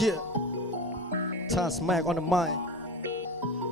Yeah. Time smack on the mic.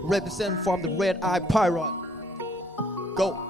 Represent from the red eye pirate. Go.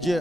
Yeah.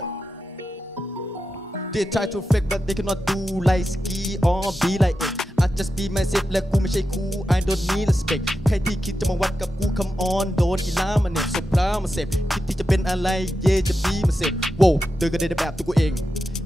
They try to fake but they cannot do like ski or be like it I just be myself และกูไม่ใช่ครู I don't need respect ใครที่คิดจะมาวัดกับกู come on โดนกีฬามาเหน็บสพรามาเสพคิดที่จะเป็นอะไร เย่จะบีมาเสพโว้วเดินกันได้แบบตัวกูเอง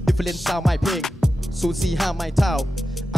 different sound ไม่เพลง0 4 5ไม่เท่า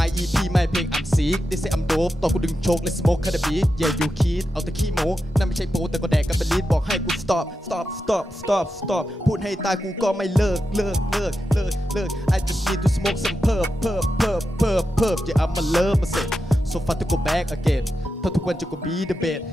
IEP ไม่เพลง I'm sick they say I'm dope ต่อกูดึงโชค let's smoke คาราบี yeah you kid เอาแต่ขี้โม้นั่นไม่ใช่โป๊แต่ก็แดกกันเป็นลีดบอกให้กู stop stop stop stop stop พูดให้ตายกูก็ไม่เลิกเลิกเลิกเลิกเลิก I just need to smoke some perp perp perp perp perp yeah I'm a love มาเสร็จ so far to go back again ถ้าทุกวันจะกู be the best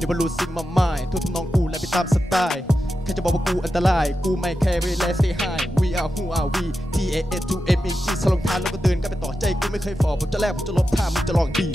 never losing my mind ทุกทำนองกูและไปตามสไตล์ ครจะบอกว่ากูอันตราย กูไม่แคร์เวลา stay high we are who are we T A S 2 M E G สลงทานแล้วก็เดินกันไปต่อใจกูไม่เคยฝ่อผมจะแลกผมจะลบท่ามึงจะลองดี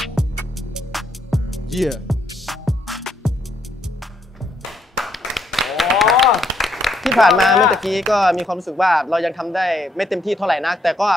yeah ที่ผ่านมาเมื่อตะกี้ก็มีความรู้สึกว่าเรายังทำได้ไม่เต็มที่เท่าไหร่นัก แต่ก็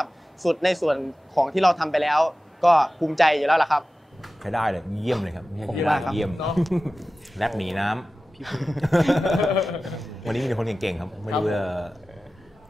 สุดในส่วนของที่เราทำไปแล้ว ก็ภูมิใจอยู่แล้วล่ะครับใช้ได้เลยเยี่ยมเลยครับไม่ใช่ขอบคุใช้ณได้มากครับเยี่ยมแรปหนีน้ำวันนี้มีแต่คนเก่งๆครับไม่รู้จะ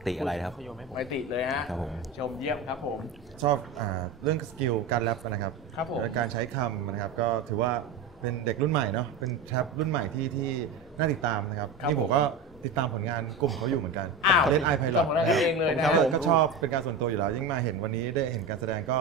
ติอะไรนะครับไม่ติเลยฮะครับผมชมเยี่ยมครับผมชอบอาเรื่องสกิลการแรปนะครับครับผมและการใช้คำนะครับ ก็ถือว่าเป็นเด็กรุ่นใหม่เนาะเป็นแทรปรุ่นใหม่ที่ที่น่าติดตามนะครับครับนี่ผผมมก็ติดตามผลงานกลุ่มเขาอยู่เหมือนกันอ้าวเขาเล่นไอไพลอตของเราเองเลยนะครับผมก็ชอบเป็นการส่วนตัวอยู่แล้ว ยิ่งมาเห็นวันนี้ได้เห็นการแสดงก็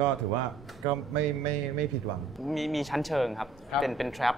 ก็ถือว่าก็ไม่ไม่ไม่ผิดหวัง มีมีชั้นเชิงครับครับเป็นเป็น trap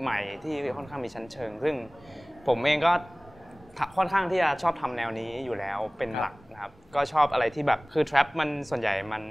ใหม่ที่ค่อนข้างมีชั้นเชิง ซึ่งผมเองก็ทะค่อนข้างที่จะชอบทำแนวนี้อยู่แล้วเป็นหลักนะครับ ก็ชอบอะไรที่แบบคือ trap มันส่วนใหญ่มัน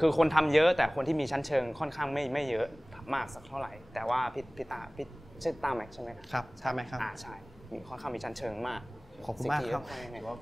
คือคนทำเยอะ แต่คนที่มีชั้นเชิงค่อนข้างไม่ไม่เยอะมากสักเท่าไหร่ แต่ว่าพี่พี่ตาพี่ชื่อตาแม็กใช่ไหมครับครับใช่ไหมครับอ่าใช่มีค่อนข้างมีชั้นเชิงมากขอบคุณมากครับสิ่งที่ถือว่า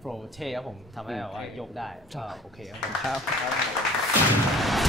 โปรเท่ครับผมทำให้แบบว่าโยกได้ก็โอเคครับผมครับ